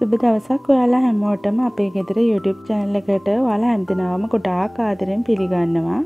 සුබ දවසක් ඔයාලා හැමෝටම අපේ ගෙදර YouTube channel එකට ඔයාලා හැමදෙනාම ගොඩාක් ආදරෙන් පිළිගන්නවා.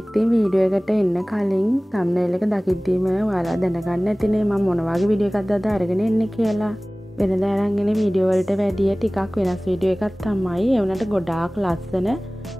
ඉතින් වීඩියෝ එකට එන්න කලින් thumbnail එක දකිද්දීම ඔයාලා දැනගන්න ඇතිනේ මම මොන වගේ වීඩියෝ එකක්ද අද අරගෙන එන්නේ කියලා. වෙනදා අරන් එන වීඩියෝ වලට වැඩිය ටිකක් වෙනස් වීඩියෝ එකක් තමයි. ඒ වුණාට ගොඩාක් ලස්සන,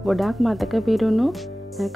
ගොඩාක් මතක පිරුණු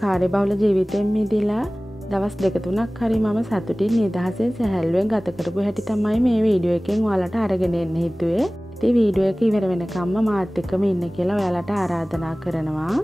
කාර්යබහුල ජීවිතෙන් මිදිලා දවස් දෙක තුනක් හරි මම සතුටින් නිදහසේ සැහැල්ලුවෙන් ගත කරපු හැටි තමයි මේ වීඩියෝ එකෙන් ඔයාලට අරගෙන එන්න හිතුවේ. ඉතින් වීඩියෝ එක ඉවර වෙනකම්ම මාත් එක්කම ඉන්න කියලා ඔයාලට ආරාධනා කරනවා.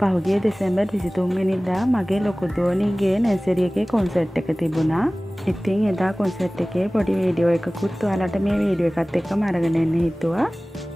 පහුගිය දෙසැම්බර් 23 වෙනිදා මගේ ලොකු දුවණිගේ නර්සරි එකේ කොන්සර්ට් එක තිබුණා. ඉතින් එදා කොන්සර්ට් එකේ පොඩි වීඩියෝ එකකුත් ඔයාලට මේ වීඩියෝ එකත් එක්කම අරගෙන එන්න හිතුවා.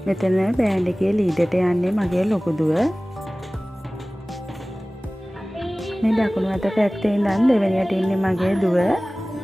මෙතන බෑන්ඩ් එකේ ලීඩට යන්නේ මගේ ලොකු දුව. මේ දකුණු අත පැත්තේ ඉඳන් දෙවෙනියට ඉන්නේ මගේ දුව.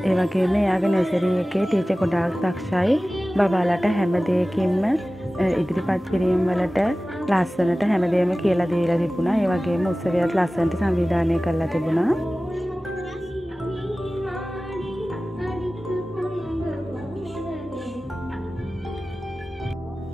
ඒ වගේම එයාගේ නර්සරි එකේ ටීචර් ගොඩාක් දක්ෂයි. බබාලට හැම දෙයකින්ම ඉදිරිපත් කිරීම වලට ලස්සනට හැමදේම කියලා දීලා තිබුණා. ඒ වගේම උත්සවයත් ලස්සනට සංවිධානය කරලා තිබුණා.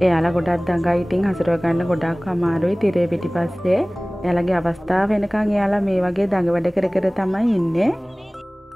එයාලා ගොඩක් දඟයි ඉතින් හසුරව ගන්න ගොඩක් අමාරුයි තිරේ පිටිපස්සේ එයාලගේ අවස්ථාව වෙනකන් එයාලා මේ වගේ දඟ වැඩ කර කර තමයි ඉන්නේ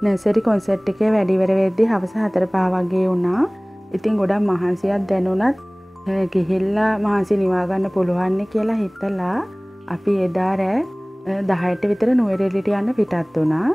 නර්සරි කොන්සර්ට් එකේ වැඩිවර වෙද්දි හවස 4 5 වගේ වුණා. ඉතින් ගොඩක් මහන්සියක් දැනුණත් ගිහිල්ලා මහන්සි නිවා ගන්න පුළුවන් කියලා හිතලා අපි එදා රෑ 10ට විතර නුවරඑළියට යන්න පිටත් වුණා.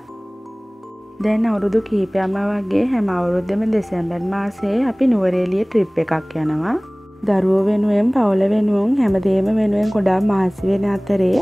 දැන් අවුරුදු කීපයක්ම වගේ හැම අවුරුද්දෙම දෙසැම්බර් මාසයේ අපි නුවරඑළිය ට්‍රිප් එකක් යනවා. දරුවෝ වෙනුවෙන් පවුල වෙනුවෙන් හැමදේම වෙනුවෙන් ගොඩාක් මහන්සි වෙන අතරේ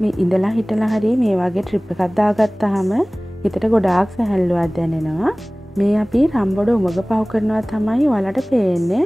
මේ ඉඳලා හිටලා හරි මේ වගේ ට්‍රිප් එකක් දාගත්තාම හිතට ගොඩාක් සැහැල්ලුවක් දැනෙනවා. මේ අපි රම්බොඩ උමග පව් කරනවා තමයි ඔයාලට පේන්නේ.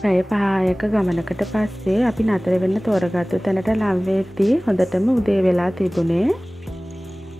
පැය පහයක ගමනකට පස්සේ අපි නතර වෙන්න තෝරගත්තු තැනට ලං වෙද්දී හොඳටම උදේ වෙලා තිබුණේ.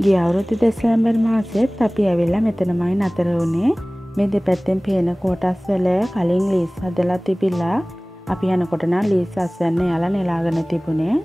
ගිය අවුරුදු දෙසැම්බර් මාසෙත් අපි ඇවිල්ලා මෙතනමයි නතර වුණේ. මේ දෙපැත්තෙන් පේන කොටස් වල කලින් ලීස් හදලා තිබිලා අපි යනකොට නම් ලීස් අස්වැන්න යාලා නෙලාගෙන තිබුණේ.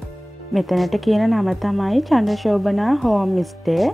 මෙතනට කියන නම තමයි චන්ද්‍රශෝභනා හෝම් ස්ටේ.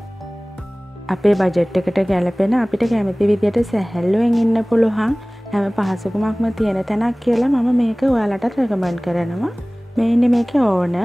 අපේ බජට් එකට ගැලපෙන අපිට කැමති විදියට සැහැල්ලුවෙන් ඉන්න පුළුවන් හැම පහසුකමක්ම තියෙන තැනක් කියලා මම මේක ඔයාලට රෙකමන්ඩ් කරනවා. මේ ඉන්නේ මේකේ ඕන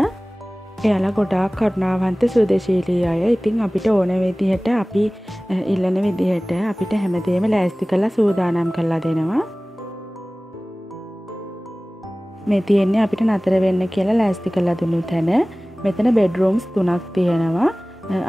එයාලා ගොඩාක් කරුණාවන්ත සුදශීලී අය. ඉතින් අපිට ඕන විදිහට අපි ඉල්ලන විදිහට අපිට හැමදේම ලෑස්ති කළා සූදානම් කරලා දෙනවා. මේ තියෙන්නේ අපිට නතර වෙන්න කියලා ලෑස්ති කරලා දුන්නු තැන. මෙතන බෙඩ්රූම්ස් තුනක් තියෙනවා.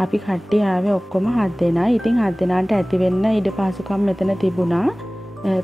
අපි කට්ටිය ආවේ ඔක්කොම හත් දෙනා. ඉතින් හත් දෙනාට ඇති වෙන්න ඉඩ පහසුකම් මෙතන තිබුණා.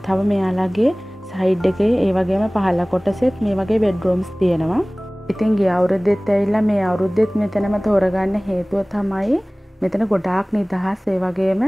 තව මෙයාලගේ සයිඩ් එකේ ඒ වගේම පහළ කොටසෙත් මේ වගේ බෙඩ්රූම්ස් තියෙනවා. ඉතින් ගිය අවුරුද්දෙත් ඇවිල්ලා මේ අවුරුද්දෙත් මෙතනම තෝරගන්න හේතුව තමයි මෙතන ගොඩාක් නිදහස් ඒ වගේම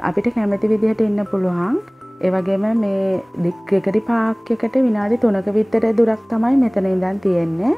අපිට කැමති විදිහට ඉන්න පුළුවන්. ඒ වගේම මේ ඩික්කෙකරි පාක් එකට විනාඩි 3ක විතර දුරක් තමයි මෙතන ඉඳන් තියෙන්නේ.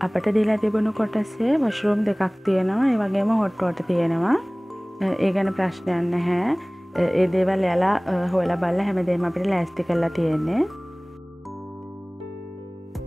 අපට දීලා තිබුණු කොටසේ වොෂරූම් දෙකක් තියෙනවා ඒ වගේම හොට් වෝටර් තියෙනවා. ඒ ගැන ප්‍රශ්නයක් නැහැ. ඒ දේවල් එයාලා හොයලා බලලා හැමදේම අපිට ලෑස්ති කරලා තියෙන්නේ.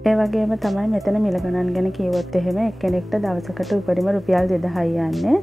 ඒ වගේම තමයි මෙතන මිල ගණන් ගැන කිව්වොත් එහෙම එක්කෙනෙක්ට දවසකට උපරිම රුපියල් 2000යි යන්නේ.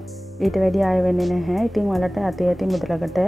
ඊට වැඩි ආය වෙන්නේ නැහැ. ඉතින් ඔයාලට අතේ ඇති මුදලකට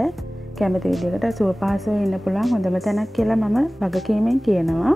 කැමති විදිහකට සුව පහසුව ඉන්න පුළුවන් හොඳම තැනක් කියලා මම වගකීමෙන් කියනවා.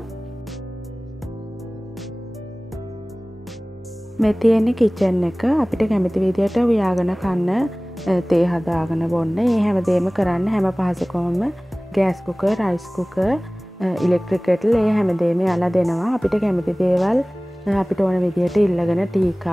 මේ තියෙන්නේ කිචන් එක අපිට කැමති විදිහට උයාගෙන කන්න තේ හදාගෙන බොන්න. ඒ හැමදේම කරන්න හැම පහසුකමම gas cooker, rice cooker electric kettle ඒ හැමදේම අලා දෙනවා. අපිට කැමති දේවල් අපිට ඕන විදියට ඉල්ලගෙන ටීකප්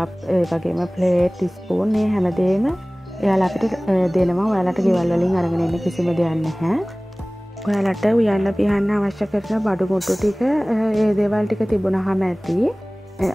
වගේම ප්ලේට් ස්පූන් ඒ හැමදේම එයාල අපිට දෙනවා. ඔයාලට ගෙවල් වලින් අරගෙන එන්න කිසිම දෙයක් නැහැ. ඔයාලට උයන්න පිහන්න අවශ්‍ය කරන බඩු මුට්ටු ටික ඒ දේවල් ටික තිබුණාම ඇති.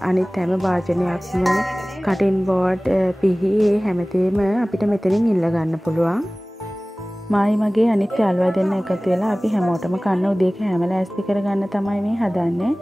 අනිත් හැම වාජනයක්ම කටින් බෝඩ් පිහි ඒ හැමතේම අපිට මෙතනින් ඉල්ල ගන්න පුළුවන්. මයි මගේ අනිත් යාළුවා දෙන්න එකතු වෙලා අපි හැමෝටම කන්න උදේක හැම ලෑස්ති කරගන්න තමයි මේ හදන්නේ.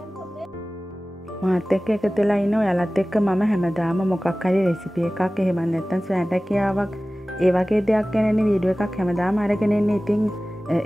මාත් එක්ක එකතු වෙලා ඉන්න ඔයාලත් එක්ක මම හැමදාම මොකක් හරි රෙසිපි එකක් එහෙම නැත්නම් ස්වැටකියාවක් ඒ වගේ දෙයක් ගැනනේ වීඩියෝ එකක් හැමදාම අරගෙන එන්නේ. ඉතින්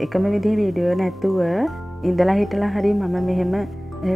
එකම විදිහේ වීඩියෝ නැතුව ඉඳලා හිටලා හරි මම මෙහෙම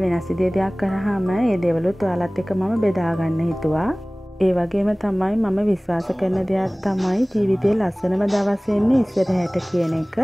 වෙනස් විදිය දෙයක් කරහම ඒ දෙවලුත් ඔයාලත් එක මම බෙදාගන්න හිතුවා ඒ වගේම තමයි මම විශ්වාස කරන දෙයක් තමයි ජීවිතයේ ලස්සනම දවස් එන්නේ ඉස්සරහට කියන එක.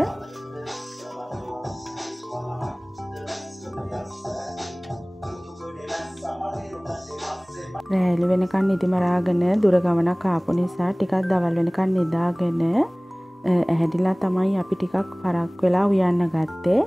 රෑලි වෙනකන් නිදිමරාගෙන දුර ගමනක් ආපු නිසා ටිකක් දවල් වෙනකන් නිදාගෙන ඇහැදිලා තමයි අපි ටිකක් පරක් වෙලා උයන්න ගත්තේ.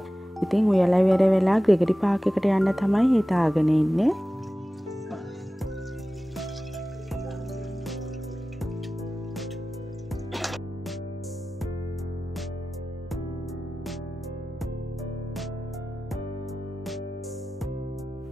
ඉතින් උයලා වෙර වෙලා ග්‍රෙගරි පාකකට යන්න තමයි හිතාගෙන ඉන්නේ.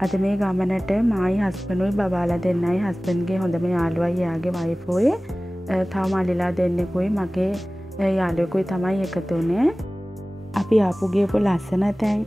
අද මේ ගමනට මයි හස්බනුයි බබාලා දෙන්නයි. හස්බන්ගේ හොඳම යාළුවයි යාගේ වයිපෝය තව මල්ලිලා දෙන්නෙකුයි මගේ යාලුවකුයි තමයි එකතුනේ අපි ආපුගේපු ලස්සන තැන්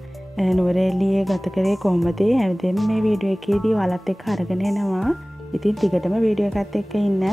නුවරෙල්ලියේ ගත කරේ කොහොමදේ? ඇවිදෙන් මේ වීඩුව එකේදී වලත් එක් අරගෙනෙනවා ඉතින් ටිකටම වීඩියෝ එකත් එක්ක ඉන්න.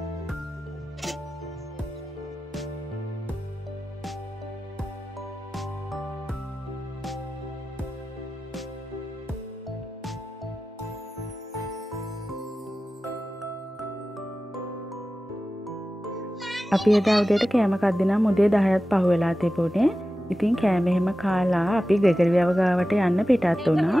අපි එදා උදේට කෑම කද්දිනම් මුදේ දහයත් පහු වෙලා තිබුණේ. ඉතින් කෑම එහෙම කාලා අපි ග්‍රෙගරියව ගාවට යන්න පිටත් වුණා.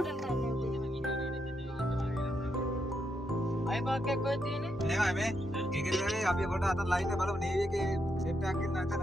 අපි කොට අත ලයිට බල නේවගේ සෙට්ටක්න්න අතන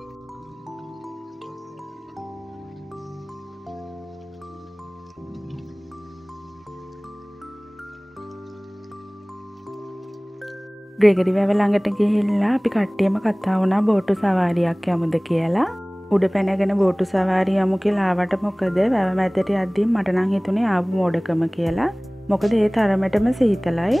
ග්‍රෙගරි වැව ළඟට ගිහිල්ලා අපි කට්ටියම කතා වුණා බෝට්ටු සවාරියක් යමුද කියලා. උඩ පැනගෙන බෝට්ටු සවාරි යමු කියලා ආවට මොකද? වැව මැදට යද්දී මට නම් හිතුනේ ආපු මෝඩකම කියලා. මොකද ඒ තරමටම සීතලයි.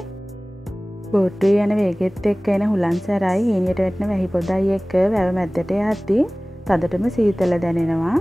බෝට්ටුවේ යන වේගෙත් එක්ක එන හුලන් සැරයි ඊනියට වැටෙන වැහි පොදයි එක්ක වැව මැද්දට යද්දී තදටම සීතල දැනෙනවා.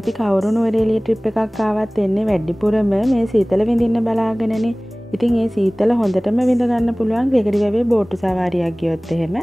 අපි කවුරු නුවරේලිය ට්‍රිප් එකක් ආවත් එන්නේ වැඩිපුරම මේ සීතල විඳින්න බලාගෙනනේ. ඉතින් ඒ සීතල හොඳටම විඳගන්න පුළුවන් ග්‍රෙගරි වැවේ බෝට්ටු සවාරියක් ගියොත් එහෙම.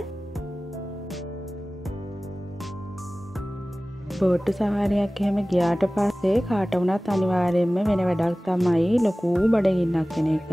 බෝට්ටු සවාරයක් එහෙම ගියාට පස්සේ කාට වුණත් අනිවාර්යෙන්ම වෙන වැඩක් තමයි ලොකූ බඩගින්නක් වෙන එක.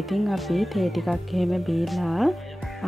ඉතින් අපි තේ ටිකක් එහෙම බීලා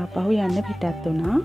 ආපහු යන්න පිටත් වුණා.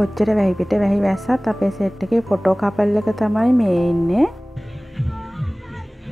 කොච්චර වැහිපිට වැහි වැස්සත් අපේ සෙට් එකේ ෆොටෝ කපල් එක තමයි මේ ඉන්නේ.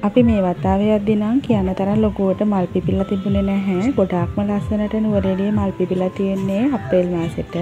අපි මේ වතාවේ යද්දි නම් කියන්න තරම් ලොකුවට මල් පිපිලා තිබුණේ නැහැ. ගොඩාක්ම ලස්සනට නුවරඑළියේ මල් පිපිලා තියෙන්නේ අප්‍රේල් මාසෙට.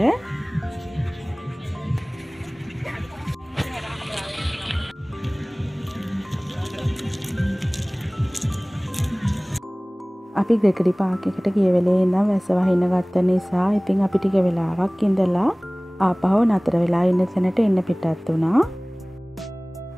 අපි ග්‍රෙගරි පාක් එකට ගිය වෙලේ ඉඳන් වැස්ස වහින්න ගත්ත නිසා ඉතින් අපි ටික වෙලාවක් ඉඳලා ආපහු නතර වෙලා ඉන්න තැනට එන්න පිටත් වුණා.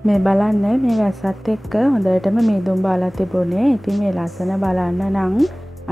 මේ බලන්න මේ වැස්සත් එක්ක හොඳටම මීදුම් බාලා තිබුණේ. ඉතින් මේ ලස්සන බලන්න නම්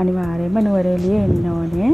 අනිවාර්යයෙන්ම නුවරඑළිය එන්න ඕනේ.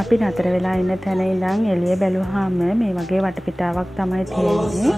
අපි නතර වෙලා ඉන්න තැන ඉඳන් එළිය බැලුවාම මේ වගේ වටපිටාවක් තමයි තියෙන්නේ.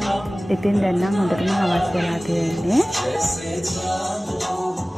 ඉතින් දැන් නම් හොඳටම හවස් වෙලා තියෙන්නේ.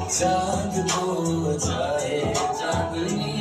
चांद को जाए चांदनी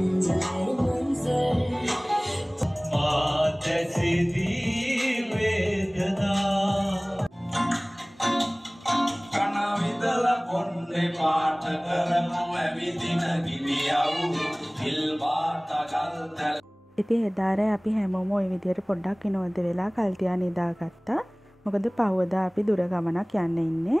ඉතින් එදාර අපි හැමෝම ওই විදිහට පොඩ්ඩක් විනෝද වෙලා කල්තියා නිදාගත්තා. මොකද පහුවදා අපි දුර ගමනක් යන්න ඉන්නේ.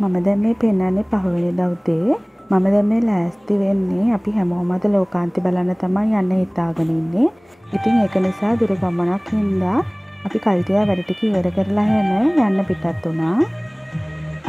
මම දැන් මේ පෙන්වන්නේ පහුවෙනිදා උදේ. මම දැන් මේ ලෑස්ති වෙන්නේ අපි හැමෝම අද ලෝකාන්ති බලන්න තමයි යන්න හිතාගෙන ඉන්නේ. ඉතින් ඒක නිසා දුර ගමනක් හින්දා අපි කල්තියා වැඩ ටික ඉවර කරලා හැම යන්න පිටත් වුණා.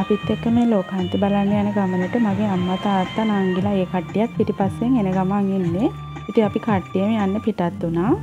අපිත් එක්ක මේ ලෝකාන්ති බලන්න යන ගමනට මගේ අම්මා තාත්තා නංගිලා ඒ කට්ටියත් පිටිපස්සෙන් එන ගමන් ඉන්නේ. ඉතින් අපි කට්ටියම යන්න පිටත් වුණා.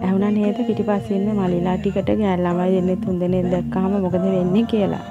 ඇහුණා නේද පිටිපස්සේ ඉන්න මලිලා ටිකට ගෑල් ළමයි දෙන්නේ තුන් දෙනෙක් දැක්කහම මොකද වෙන්නේ කියලා.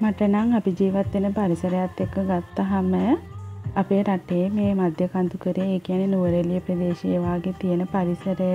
මට නම් අපි ජීවත් වෙන පරිසරයත් එක්ක ගත්තහම අපේ රටේ මේ මධ්‍ය කඳුකරේ ඒ කියන්නේ නුවරඑළිය ප්‍රදේශයේ වාගේ තියෙන පරිසරය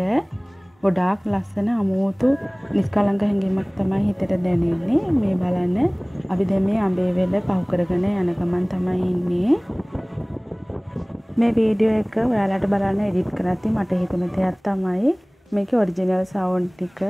ගොඩාක් ලස්සන අමෝතු නිස්කලංක හැඟීමක් තමයි හිතට දැනෙන්නේ මේ බලන්න අපි දැන් මේ අඹේවෙල පහු කරගෙන යන ගමන් තමයි ඉන්නේ මේ වීඩියෝ එක ඔයාලට බලන්න එඩිට් කරද්දී මට හිතුණ දෙයක් තමයි මේකේ ඔරිජිනල් සවුන්ඩ් ටික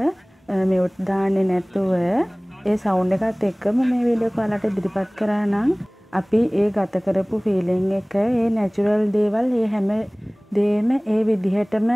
මියුට් දාන්නේ නැතුව ඒ සවුන්ඩ් එකත් එක්කම මේ වීඩියෝ එක ඔයාලට ඉදිරිපත් කරා නම් අපි ඒ ගත කරපු ෆීලිං එක ඒ නැචරල් දේවල් ඒ හැම දේම ඒ විදිහටම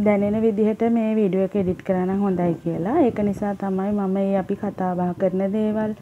දැනෙන විදිහට මේ වීඩියෝ එක එඩිට් කරා නම් හොඳයි කියලා. ඒක නිසා තමයි මම මේ අපි කතා බහ කරන දේවල්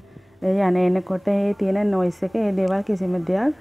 යන එනකොට ඒ තියෙන නොයිස් එක ඒ දේවල් කිසිම දෙයක්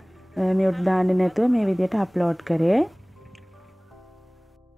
මියුට් දාන්නේ නැතුව මේ විදිහට අප්ලෝඩ් කරේ.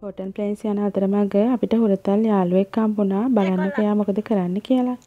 හොටන් ප්ලේන්ස් යන අතරමඟ අපිට හුරතල් යාළුවෙක් හම්බුණා. බලන්නකෝ එයා මොකද කරන්න කියලා.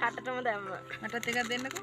කටටම දැම්ම. මටත් එකක් දෙන්නකෝ.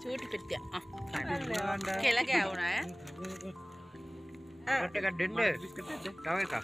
චූටි පෙට්ටිය කෙල ගෑවුණ අය කට එකක් දෙන්න. තව එකක්.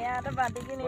එයාට බඩිගෙන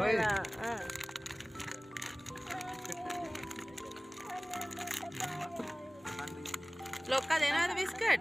ලොක්ක දෙනවද බිස්කට්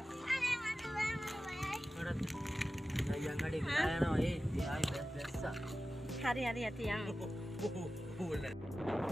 හරි හරි ඇතියන්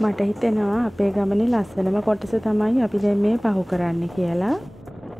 මට හිතෙනවා අපේ ගමනේ ලස්සනම කොටස තමයි අපි දැන් මේ පහු කරන්න කියලා.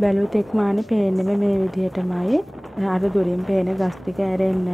බැලුවත් එක්මානේ පේන්නෙම මේ විදිහටමයි. අර දුරින් පේන ගස් ටික ඇරෙන්න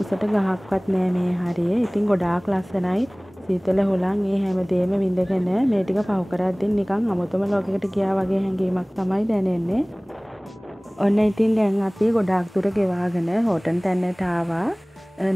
උසට ගහක්වත් නෑ මේ හරියේ. ඉතින් ගොඩාක් ලස්සනයි. සීතල හුලං ඒ හැමදේම විඳගෙන මේ ටික පහු කරද්දී නිකන් අමුතුම ලෝකයකට ගියා වගේ හැඟීමක් තමයි දැනෙන්නේ. ඔන්න ඉතින් දැන් අපි ගොඩාක් දුර ගෙවාගෙන හෝටන් තැන්නට ආවා.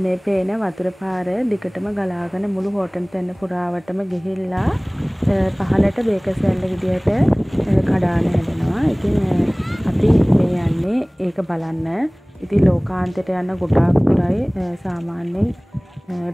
මේ පේන වතුර පාර දිගටම ගලාගෙන මුළු හෝටන් තැන්න පුරාවටම ගිහිල්ලා පහලට බේකසැල්ල විදියට කඩාන හැදෙනවා. ඉතින් අපි මේ යන්නේ ඒක බලන්න. ඉතින් ලෝකාන්තයට යන ගොඩාක් දුරයි සාමාන්‍යයෙන්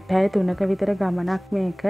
පැය 3ක විතර ගමනක් මේක.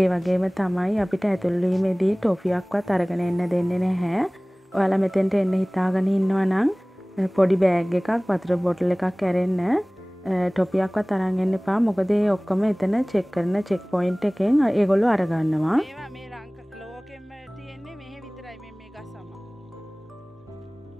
ඒ වගේම තමයි අපිට ඇතුල් වීමේදී ටොෆියක්වත් අරගෙන එන්න දෙන්නේ නැහැ. ඔයාලා මෙතෙන්ට එන්න හිතාගෙන ඉන්නවා නම් පොඩි බෑග් එකක් වතුර බොටල් එකක් ඇරෙන්න ටොපියක්වත් අරන් එන්න එපා. මොකද ඔක්කොම එතන චෙක් කරන චෙක් පොයින්ට් එකෙන් ඒගොල්ලෝ අරගන්නවා.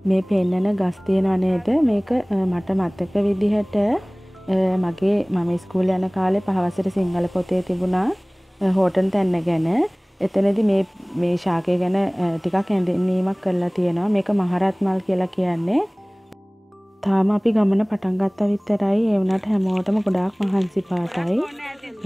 මේ පෙන්නන ගස් තියෙනවා නේද? මේක මට මතක විදිහට මගේ මම ඉස්කෝලේ යන කාලේ පහවසර සිංහල පොතේ තිබුණා හෝටන් තැන්න ගැන. එතනදි මේ මේ ශාකය ගැන ටිකක් හැඳින්වීමක් කරලා තියෙනවා. මේක මහරත් මල් කියලා කියන්නේ. තාම අපි ගමන පටන් ගත්තා විතරයි. ඒ වුණාට හැමෝටම ගොඩාක් මහන්සි පාටයි.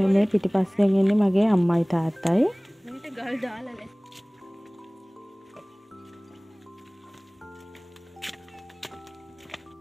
මේ පිටිපස්සෙන් ඉන්නේ මගේ අම්මයි තාත්තයි. ගල් දාලා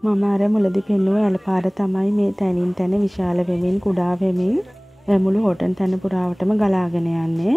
මම අර මුලදි පෙන්නුව ඇලපාර තමයි මේ තැනින් තැන විශාල වෙමින් කුඩා වෙමින් මුළු හොටන් තැන පුරාවටම ගලාගෙන යන්නේ.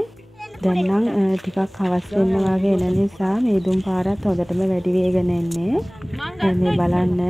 දැන් නම් ටිකක් හවස් වෙන්න වගේ එන නිසා මේ දුම් පාරත් හොඳටම වැඩි වේගෙන එන්නේ. මේ බලන්න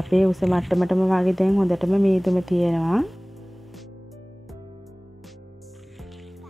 අපේ උස මට්ටමටම වගේ දැන් හොඳටම මීදුම තියෙනවා.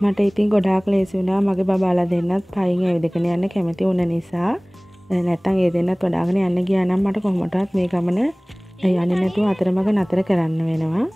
මට ඉතින් ගොඩාක් ලේසි වුණා මගේ බබාලා දෙන්නත් පයින් ඇවිදගෙන යන්න කැමති වුණ නිසා නැත්තම් ඒ දෙන්නත් වඩාගෙන යන්න ගියා නම් මට කොහොමදවත් මේ ගමන යන්නේ නැතුව අතරමඟ නතර කරන්න වෙනවා.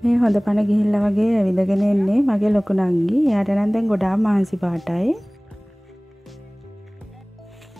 මේ හොඳ පණ ගිහිල්ලා වගේ ඇවිදගෙන එන්නේ මගේ ලොකු නංගි. එයාට නම් දැන් ගොඩාක් මහන්සි පාටයි.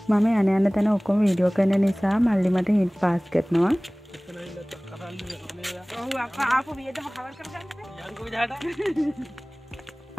මම යන යන තැන ඔක්කොම වීඩියෝ කරන නිසා මල්ලි මට හිට් පාස් කරනවා. ඔව් අප්පා ආපු වියදම කවර් කරගන්න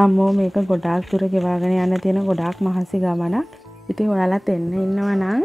අම්මෝ මේක ගොඩාක් තුර ගෙවාගෙන යන්න තියෙන ගොඩාක් මහසි ගමනක්. ඉතින් ඔයාලත් එන්න ඉන්නවනම්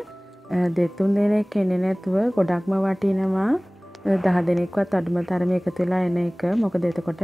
දෙතුන් දෙනෙක් එන්නේ නැතුව ගොඩක්ම වටිනවා. දහ දෙනෙක්වත් අඩුම තරම එකතු වෙලා එන එක. මොකද එතකොට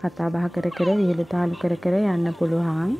කතා බහ කර කර විහිළු තාලු කර කර යන්න පුළුවන්.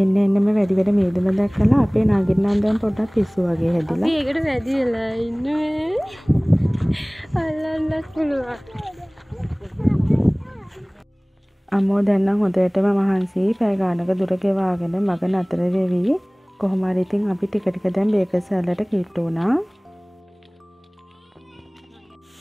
එන්න එන්නම වැඩි වැඩ මේදුම දැක්කලා අපේ නාගින්නන්දන් පොඩ්ඩක් පිස්සු වගේ හැදිලා. අපි ඒකට වැදිලා ඉන්නුවේ අල්ලන්නත් පුළුවන්. අම්මෝ දැන්නම් හොඳටම මහන්සි පැය ගානක දුර ගෙවාගෙන මග නතර වෙවි කොහොම හරි ඉතින් අපි ටික ටික දැන් බේකර්ස් වලට කිට්ටු වුණා.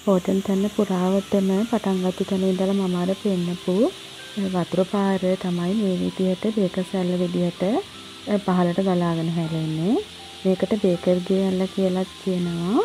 හෝටල් තැන්න පුරාවටම පටන් ගත්ත තැන ඉඳලා මම අර පෙන්නපු වතුර පාර තමයි මේ විදිහට බේකර්ස් වල විදිහට පහලට ගලාගෙන හැලෙන්නේ. මේකට බේකර් ගේ කියලා කියනවා.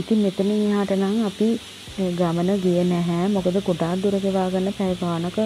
ඉතින් මෙතනින් එහාට නම් අපි ගමන ගියේ නැහැ. මොකද ගොඩාක් දුර ගෙවා ගන්න පැය ගානක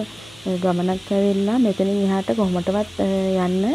ගමනක් ඇවිල්ලා මෙතනින් එහාට කොහොමටවත් යන්න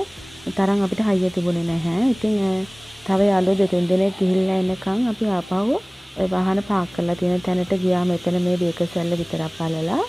තරම් අපිට හයිය තිබුණේ නැහැ. ඉතින් තව යාළුවෝ දෙතුන් දෙනෙක් ගිහිල්ලා එනකන් අපි ආපහු වාහන පාක් කරලා තියෙන තැනට ගියා. මෙතන මේ බේකසැල්ල විතරක් බලලා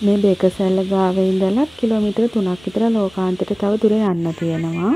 මේ බේකසැල්ල ගාව ඉඳලා කිලෝමීටර 3ක් විතර ලෝකාන්තයට තව දුර යන්න තියෙනවා.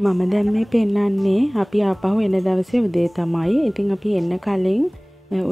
මම දැන් මේ පෙන්වන්නේ අපි ආපහු එන දවසේ උදේ තමයි. ඉතින් අපි එන්න කලින්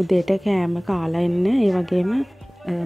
උදේට කෑම කාලා එන්න. ඒ වගේම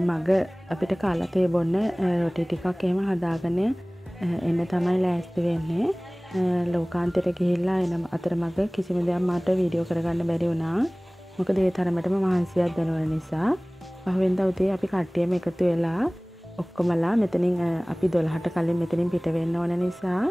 මග අපිට කාලතේ බොන්න රොටි ටිකක් එහෙම හදාගෙන එන්න තමයි ලෑස්ති වෙන්නේ. ලෝකාන්තයට ගිහිල්ලා එන අතර මග කිසිම දෙයක් මට වීඩියෝ කරගන්න බැරි වුණා. මොකද ඒ තරමටම මහන්සියක් දැනුන නිසා. පහුවෙන්දා උදේ අපි කට්ටියම එකතු වෙලා ඔක්කොමලා මෙතනින් අපි 12ට කලින් මෙතනින් පිට වෙන්න ඕන නිසා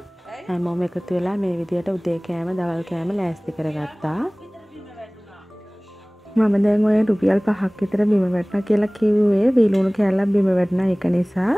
හැමෝම එකතු වෙලා මේ විදියට උදේ කෑම දවල් කෑම ලෑස්ති කරගත්තා. මම දැන් ඔය රුපියල් පහක් විතර බිම වැටුණා කියලා කිව්වේ බිලුණු කෑල්ලක් බිම වැටුණා ඒක නිසා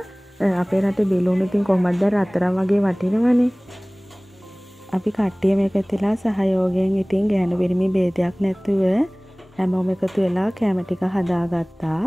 අපේ රටේ බිලුණු ඉතින් කොහොමද රත්තරන් වගේ වටිනවනේ. අපි කට්ටියම එකතුලා සහයෝගයෙන් ඉතින් ගැහණු පිරිමි ભેදයක් නැතුව හැමෝම එකතු වෙලා කෑම ටික හදාගත්තා.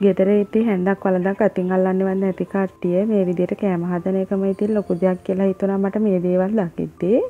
ගෙදර ඉති හැන්දක් වලදක් අතින් අල්ලන්නවත් නැති කට්ටිය මේ විදිහට කෑම හදන එකම ඉතින් ලොකු දෙයක් කියලා හිතුණා මට මේ දේවල් දකිද්දී.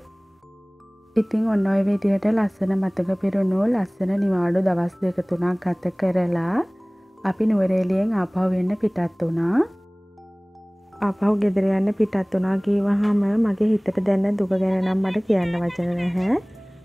ඉතින් ඔන්න ඔය විදිහට ලස්සන මතක පිරුණු ලස්සන නිවාඩු දවස් දෙක තුනක් ගත කරලා අපි නුවරේලියෙන් ආපහු වෙන්න පිටත් වුණා. ආපහු ගෙදර යන්න පිටත් වුණා කීවහම මගේ හිතට දැනෙන දුක ගැන නම් මට කියන්න වචන නැහැ.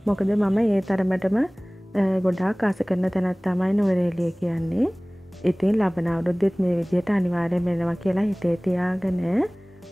මොකද මම ඒ තරමටම ගොඩාක් ආස කරන තැනක් තමයි නුවරේලිය කියන්නේ. ඉතින් ලබන අවුරුද්දෙත් මේ විදිහට අනිවාර්යෙන් වෙනවා කියලා හිතේ තියාගෙන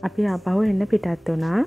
අපි ආපහු එන්න පිටත් වුණා.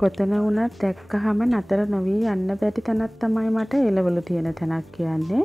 කොතන වුණත් දැක්කහම නතර නොවී යන්න බැරි තැනක් තමයි මට එළවලු තියෙන තැනක් කියන්නේ.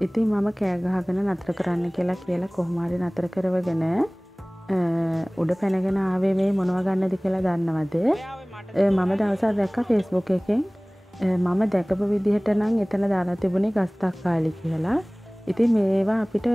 ඉතින් මම කෑ ගහගෙන නතර කරන්න කියලා කියලා කොහොම හරි නතර කරවගෙන උඩ පැනගෙන ආවේ මේ මොනව ගන්නද කියලා දන්නවද? මම දවසක් දැක්කා Facebook එකෙන් මම දැකපු විදිහට නම් එතන දාලා තිබුණේ ගස්තක්කාලි කියලා. ඉතින් මේවා අපිට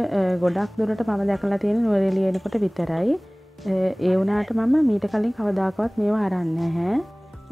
ගොඩක් දුරට මම දැකලා තියෙන නුවරඑළිය එනකොට විතරයි. ඒ වුණාට මම මීට කලින් කවදාකවත් මේවා අරන් නැහැ.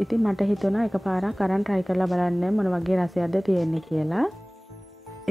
ඉතින් මට හිතුණා එකපාරක් අරන් try කරලා බලන්න මොන වගේ රසයක්ද තියෙන්නේ කියලා.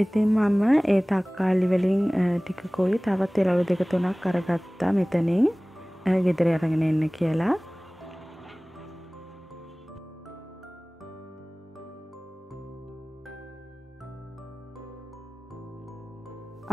ඉතින් මම ඒ තක්කාලි වලින් ටිකකුයි තවත් එළවලු දෙක තුනක් අරගත්තා මෙතනින් ගෙදර අරගෙන එන්න කියලා.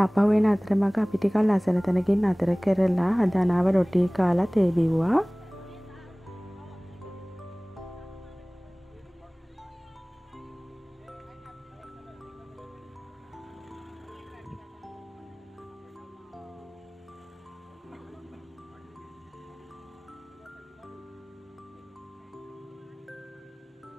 ආපහු එන අතරමඟ අපි ටිකක් ලස්සන තැනකින් අතර කරලා හදානාව රොටි කාලා තේ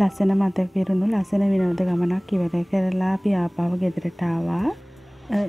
ලස්සන මතක පිරුණු ලස්සන විනෝද ගමනක් ඉවර කරලා අපි ආපහු ගෙදරට ආවා.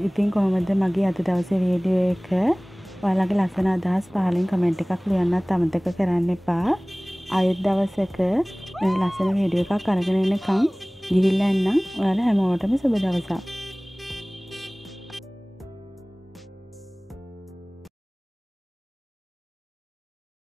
ඉතින් කොහොමද මගේ අද දවසේ වීඩියෝ එක ඔයාලගේ ලස්සන අදහස් පහලින් කමෙන්ට් එකක් ලියන්නත් අමතක කරන්න එපා. ආයෙත් දවසක ලස්සන වීඩියෝ එකක් අරගෙන එනකම් ගිහිල්ලා එන්නම්. ඔයාලා හැමෝටම සුබ දවසක්.